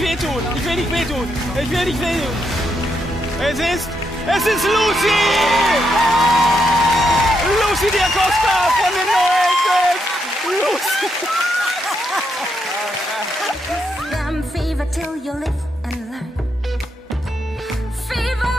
nicht wehtun. Ich will nicht wehtun. Ich will nicht wehtun. Es ist, es ist Lucy! Lucy Diakovska von den Noel Lucy! Slam fever till you live and learn. Fever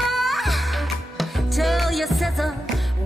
till you sizzle.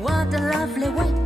What a lovely way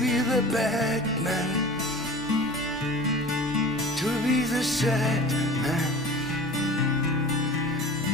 be the bad man, to be the sad man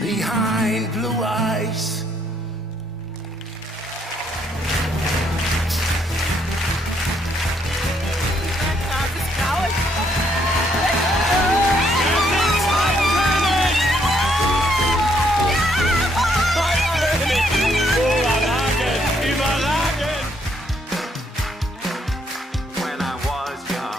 behind blue eyes.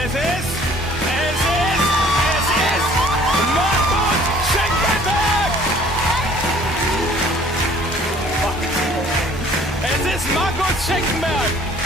Es ist, es ist, es ist Marcus Schenkenberg! Es ist Marcus Schenkenberg!